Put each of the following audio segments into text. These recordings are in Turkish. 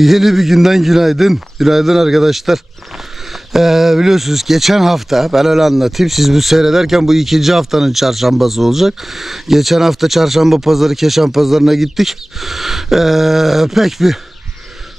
Yeni bir günden günaydın. Günaydın arkadaşlar. Ee, biliyorsunuz geçen hafta ben öyle anlatayım. Siz bu seyrederken bu ikinci haftanın çarşambası olacak. Geçen hafta çarşamba pazarı Keşan pazarına gittik. Ee, pek bir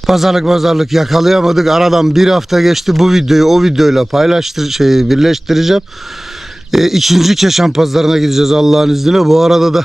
pazarlık pazarlık yakalayamadık. Aradan bir hafta geçti. Bu videoyu o videoyla paylaştır şey birleştireceğim. Ee, ikinci Keşan pazarına gideceğiz Allah'ın izniyle. Bu arada da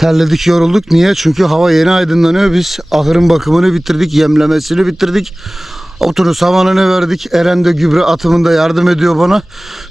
terledik yorulduk. Niye? Çünkü hava yeni aydınlanıyor. Biz ahırın bakımını bitirdik. Yemlemesini bitirdik. Otunu samanını verdik. Eren de gübre atımında yardım ediyor bana.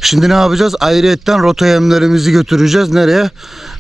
Şimdi ne yapacağız? Ayrıyetten rota yemlerimizi götüreceğiz. Nereye?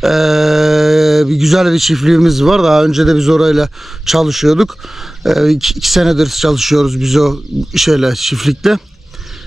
Ee, bir güzel bir çiftliğimiz var. Daha önce de biz orayla çalışıyorduk. Ee, iki, iki senedir çalışıyoruz biz o şeyle çiftlikte.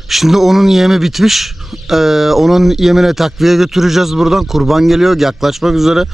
Şimdi onun yemi bitmiş. Ee, onun yemine takviye götüreceğiz buradan. Kurban geliyor yaklaşmak üzere.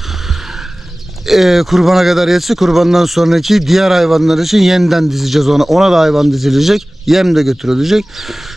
Ee, kurbana kadar yetse kurbandan sonraki diğer hayvanlar için yeniden dizeceğiz ona. Ona da hayvan dizilecek. Yem de götürülecek.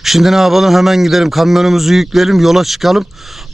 Şimdi ne yapalım? Hemen gidelim kamyonumuzu yükleyelim. Yola çıkalım.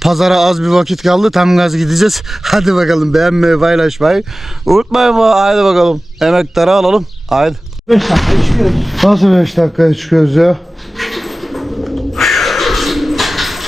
Pazara az bir vakit kaldı. Tam gaz gideceğiz. Hadi bakalım beğenmeyi paylaşmayı. Unutmayın bu. Haydi bakalım. Emektarı alalım. Haydi. Nasıl 5 dakikaya çıkıyoruz ya?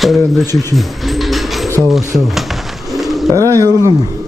Eren de çekeyim. Sabah sabah. Eren yoruldun mu?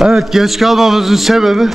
Evet geç kalmamızın sebebi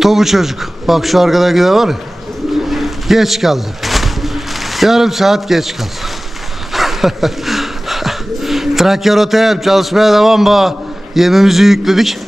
Tobu çocuk. Bak şu arkadaki de var ya. Geç kaldı. Yarım saat geç kaldı. Trakya rotaya çalışmaya devam ba. Yemimizi yükledik.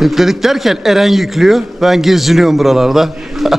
Yükledik derken Eren yüklüyor. Ben geziniyorum buralarda.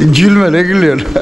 Gülme ne gülüyorsun?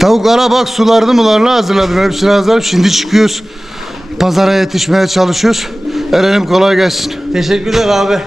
Tavuklara bak sularını mularını hazırladım. Hepsini hazırladım. Şimdi çıkıyoruz. Pazara yetişmeye çalışıyoruz. Eren'im kolay gelsin. Teşekkürler abi.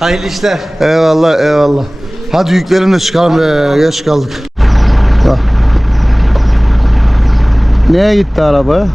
Hayırlı işler. Eyvallah eyvallah. Hadi yüklerim de çıkalım be. Geç kaldık. Bak. Neye gitti araba?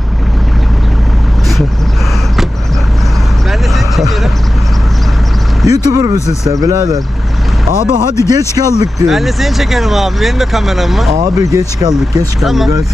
Ben de seni çekerim. Youtuber mısın sen birader? Abi hadi geç kaldık diyor. ben de seni çekerim abi. Benim de kameram var. Abi geç kaldık geç kaldık. Tamam. Hadi.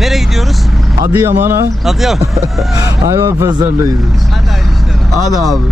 Nereye gidiyoruz? Adıyaman'a ya. hayvan pazarına gidiyoruz. Hadi hayırlı işler abi. Hadi abi.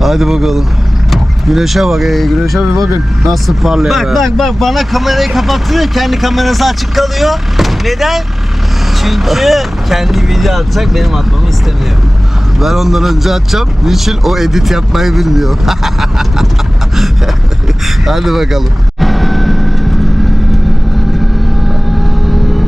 Hadi bakalım. Güneşe bak ey güneşe bir bakın nasıl parlıyor. Bak be. bak bak bana kamerayı kapattırıyor. Kendi kamerası açık kalıyor. Neden? Çünkü kendi video atacak benim atmamı istemiyor. Ben ondan önce açacağım. Niçin? O edit yapmayı bilmiyor. Hadi bakalım.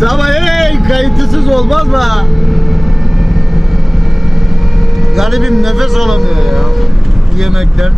Tamam hey kayıtısız olmaz mı? Garibim nefes alamıyor ya. Yemekten.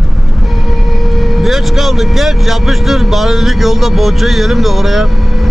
Geç kaldık geç yapıştır. Bari yolda poğaça yiyelim de oraya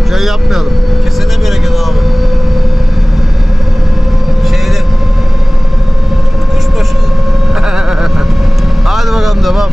şey yapmayalım. Kesene bereket abi. Şeyde. Kuşbaşı. Hadi bakalım devam.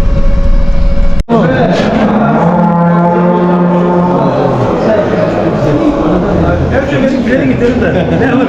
Bizimkileri getirin de. Ne var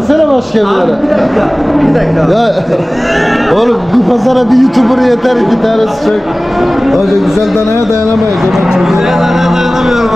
Abi gitsene başka bir yere. Bir dakika. Ya oğlum bir pazara bir YouTuber yeter iki tanesi çok. Hoca güzel danaya dayanamayız. Hemen çok güzel. Ben dayanamıyorum.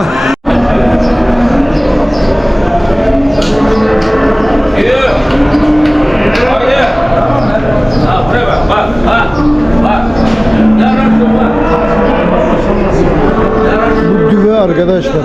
Bu düve arkadaşlar.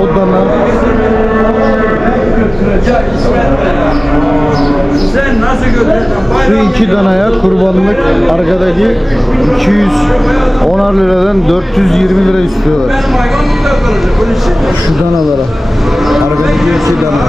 O dana? Şu iki danaya kurbanlık arkadaki 200 10'ar liradan 420 lira istiyorlar. Şu danalara. Arkadaki iki dana.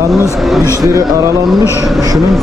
Yalnız dişleri aralanmış. Şunun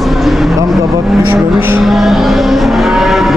tam kapak düşmemiş.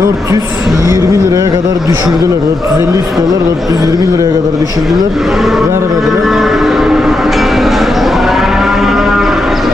420 liraya kadar düşürdüler. 450 istiyorlar. 420 liraya kadar düşürdüler. Vermediler.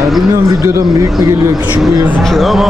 Yani Bilmiyorum videodan büyük mü geliyor küçük mü gözüküyor ama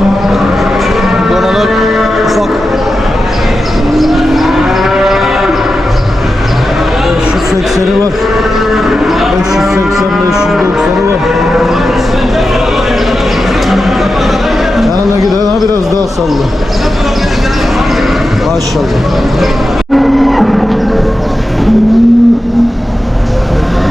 bu danalar ufak.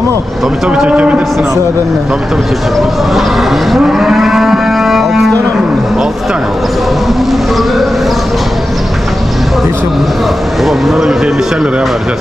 Çekiyoruz abi. videoyu ama Tabii tabii çekebilirsin abi. Müsaadenle. Tabii tabii çekebilirsin. 6 tane mi? 6 tane baba. Ne iş yapıyorlar? Baba bunlara 150'şer liraya vereceğiz.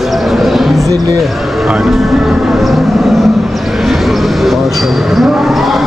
150'ye. Aynen. Maşallah.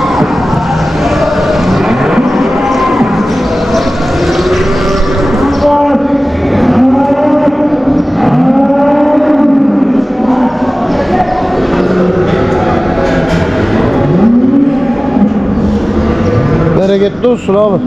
Bereketli olsun abi.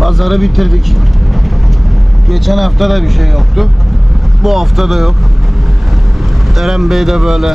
Pazarı bitirdik. Geçen hafta da bir şey yoktu. Bu hafta da yok. Eren Bey de böyle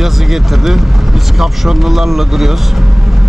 yazı getirdi. Biz kapşonlularla duruyoruz.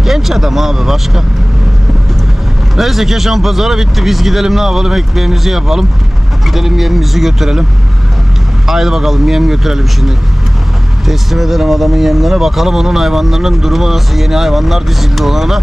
Genç adam abi başka. Neyse Keşan pazarı bitti. Biz gidelim ne yapalım ekmeğimizi yapalım. Gidelim yemimizi götürelim. Haydi bakalım yem götürelim şimdi. Teslim edelim adamın yemlerine. Bakalım onun hayvanlarının durumu nasıl. Yeni hayvanlar dizildi ona.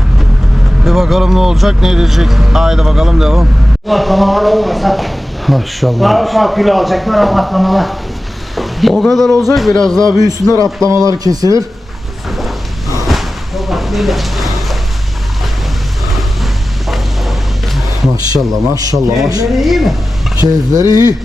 Bir bakalım ne olacak ne edecek. Haydi bakalım devam. Atlamalar olmasa Maşallah. daha ufak kilo alacaklar ama atlamalar. O kadar olacak biraz daha büyüsünler atlamalar kesilir. Maşallah maşallah maşallah. Keyifleri iyi mi? Keyifleri iyi.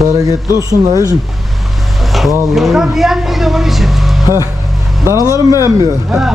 Bereketli olsun dayıcım. Vallahi. Gökhan diyen miydi onun için? Danalarım beğenmiyor. Ha.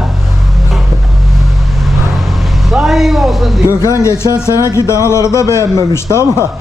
Daha iyi olsun diye. Gökhan geçen seneki danaları da beğenmemişti ama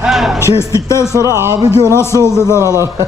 kestikten sonra abi diyor nasıl oldu danalar.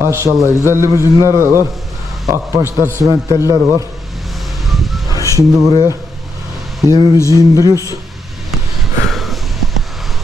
Maşallah güzel limuzinler de var. Akbaşlar, simenteller var. Şimdi buraya yemimizi indiriyoruz.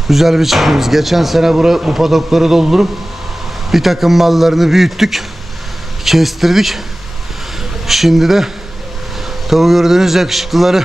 Güzel bir çıkıyoruz. Geçen sene bura, bu padokları doldurup bir takım mallarını büyüttük. Kestirdik. Şimdi de Tabi gördüğünüz yakışıklıları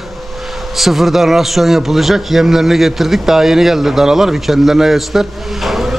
sıfırdan rasyon yapılacak. Yemlerini getirdik. Daha yeni geldi danalar. Bir kendilerine yesler.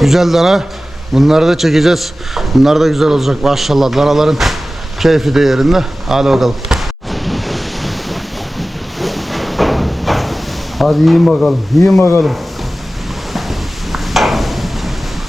Güzel dana. Bunları da çekeceğiz. Bunlar da güzel olacak maşallah. Danaların keyfi de yerinde. Hadi bakalım. Hadi yiyin bakalım. Yiyin bakalım.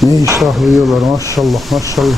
Ne iştahlı yiyorlar maşallah maşallah.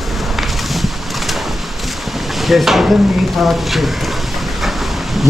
Kestirdin mi iyi tarafı şey.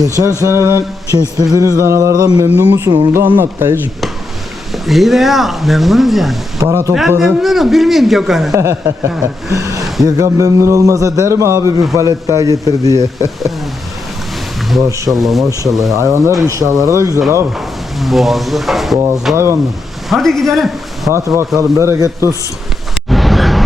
Geçen seneden kestirdiğiniz danalardan memnun musun? Onu da anlat dayıcım. İyi veya memnunuz yani. Para Ben topladı. memnunum bilmeyeyim Gökhan'ı. Gökhan memnun olmasa der mi abi bir palet daha getir diye. maşallah maşallah. Hayvanların inşaları da güzel abi. Boğazlı. Boğazlı hayvanlar. Hadi gidelim. Hadi bakalım bereketli olsun.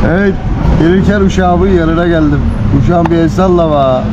Evet gelirken uşağımın yanına geldim. Uşağım bir el sallama.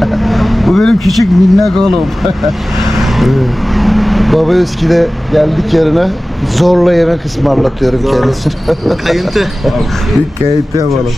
Bu benim küçük minnak oğlum. Evet. Baba eskide geldik yerine zorla yemek ısmarlatıyorum kendisine. Kayıntı. bir kayıt yapalım.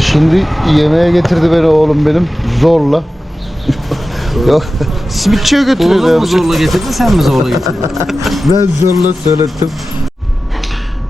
Şimdi yemeğe getirdi beni oğlum benim zorla. Yok simitçiye götürüyor. Oğlum mu zorla getirdi sen mi zorla getirdin? Ben zorla söylettim.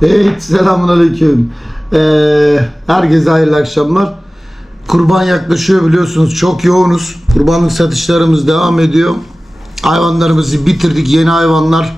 Evet selamun aleyküm. Ee, herkese hayırlı akşamlar. Kurban yaklaşıyor biliyorsunuz çok yoğunuz. Kurbanlık satışlarımız devam ediyor. Hayvanlarımızı bitirdik. Yeni hayvanlar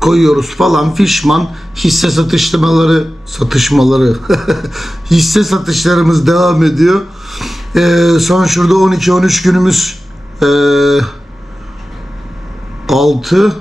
koyuyoruz falan fişman. Hisse satışmaları satışmaları hisse satışlarımız devam ediyor. Ee, son şurada 12-13 günümüz ee, 6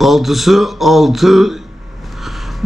Altısı 6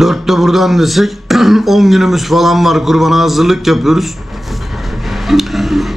4 de buradan desek 10 günümüz falan var kurbana hazırlık yapıyoruz.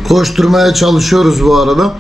Koşturmaya çalışıyoruz bu arada.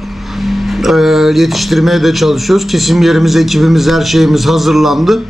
Ee, yetiştirmeye de çalışıyoruz. Kesim yerimiz, ekibimiz, her şeyimiz hazırlandı.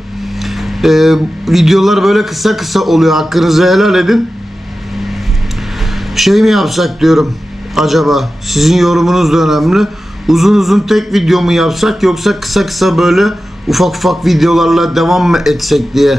Ee, videolar böyle kısa kısa oluyor. Hakkınızı helal edin. Şey mi yapsak diyorum acaba? Sizin yorumunuz da önemli. Uzun uzun tek video mu yapsak yoksa kısa kısa böyle ufak ufak videolarla devam mı etsek diye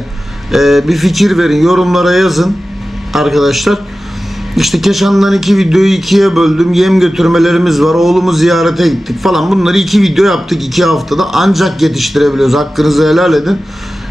ee, bir fikir verin. Yorumlara yazın arkadaşlar. İşte Keşan'dan iki videoyu ikiye böldüm. Yem götürmelerimiz var. Oğlumu ziyarete gittik falan. Bunları iki video yaptık iki haftada. Ancak yetiştirebiliyoruz. Hakkınızı helal edin.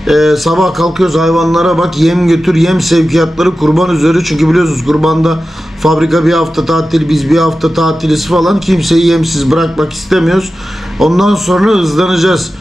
Ee, sabah kalkıyoruz hayvanlara bak yem götür yem sevkiyatları kurban üzeri çünkü biliyorsunuz kurbanda fabrika bir hafta tatil biz bir hafta tatiliz falan kimseyi yemsiz bırakmak istemiyoruz ondan sonra hızlanacağız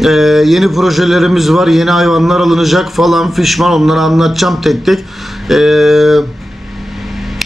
Ee, yeni projelerimiz var yeni hayvanlar alınacak falan fişman onları anlatacağım tek tek Ee,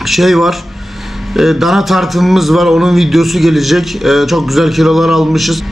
şey var e, dana tartımımız var onun videosu gelecek Ee, çok güzel kilolar almışız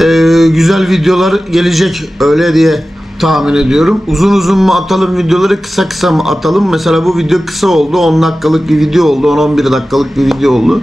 Ee, güzel videolar gelecek öyle diye tahmin ediyorum. Uzun uzun mu atalım videoları kısa kısa mı atalım? Mesela bu video kısa oldu. 10 dakikalık bir video oldu. 10-11 dakikalık bir video oldu.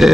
Ee,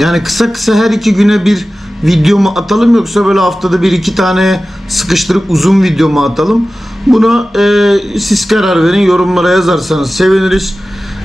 yani kısa kısa her iki güne bir video mu atalım yoksa böyle haftada bir iki tane sıkıştırıp uzun video mu atalım? Bunu e, siz karar verin. Yorumlara yazarsanız seviniriz.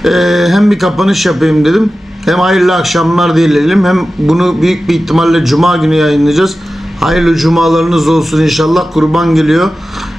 E, hem bir kapanış yapayım dedim. Hem hayırlı akşamlar dileyelim. Hem bunu büyük bir ihtimalle cuma günü yayınlayacağız. Hayırlı cumalarınız olsun inşallah. Kurban geliyor.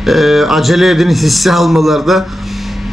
E, acele edin hisse almalarda.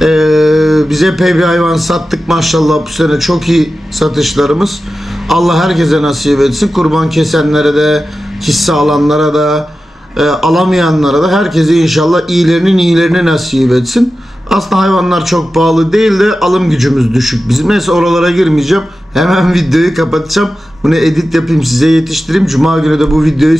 Ee, biz epey bir hayvan sattık maşallah bu sene çok iyi satışlarımız. Allah herkese nasip etsin. Kurban kesenlere de, hisse alanlara da, e, alamayanlara da herkese inşallah iyilerinin iyilerini nasip etsin. Aslında hayvanlar çok pahalı değil de alım gücümüz düşük bizim. Neyse oralara girmeyeceğim. Hemen videoyu kapatacağım. Bunu edit yapayım size yetiştireyim. Cuma günü de bu videoyu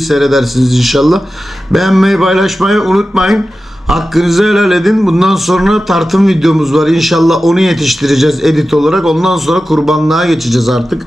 seyredersiniz inşallah. Beğenmeyi paylaşmayı unutmayın. Hakkınızı helal edin. Bundan sonra tartım videomuz var. İnşallah onu yetiştireceğiz edit olarak. Ondan sonra kurbanlığa geçeceğiz artık.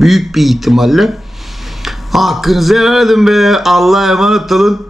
Büyük bir ihtimalle. Hakkınızı helal edin be. Allah'a emanet olun.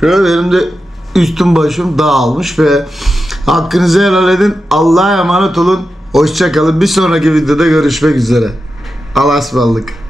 Şöyle benim de üstüm başım dağılmış ve hakkınızı helal edin. Allah'a emanet olun. Hoşçakalın. Bir sonraki videoda görüşmek üzere. Allah'a ısmarladık.